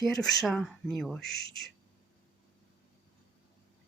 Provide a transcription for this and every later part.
Pierwsza miłość.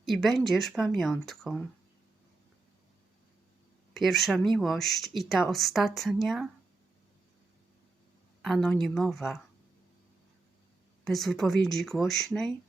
I będziesz pamiątką. Pierwsza miłość i ta ostatnia, anonimowa, bez wypowiedzi głośnej,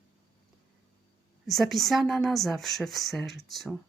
zapisana na zawsze w sercu.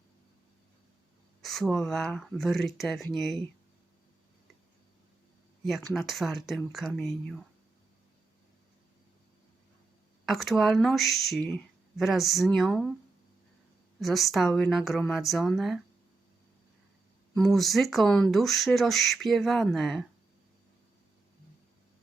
Słowa wyryte w niej, jak na twardym kamieniu. Aktualności wraz z nią zostały nagromadzone, muzyką duszy rozśpiewane,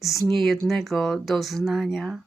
z niejednego doznania,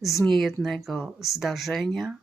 z niejednego zdarzenia,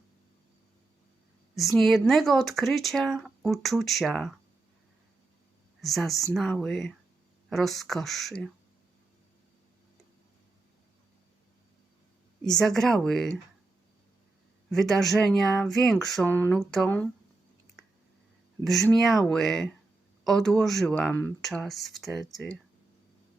z niejednego odkrycia uczucia zaznały rozkoszy. I zagrały wydarzenia większą nutą. Brzmiały, odłożyłam czas wtedy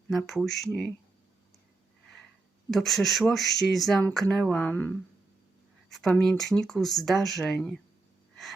na później. Do przeszłości zamknęłam w pamiętniku zdarzeń,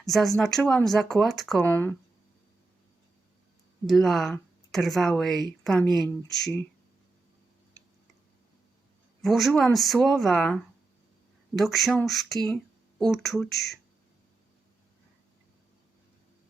zaznaczyłam zakładką dla trwałej pamięci. Włożyłam słowa do książki uczuć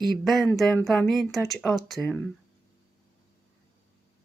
i będę pamiętać o tym.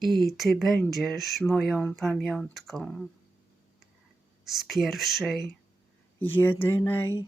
I Ty będziesz moją pamiątką z pierwszej, jedynej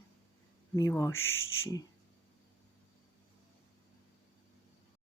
miłości.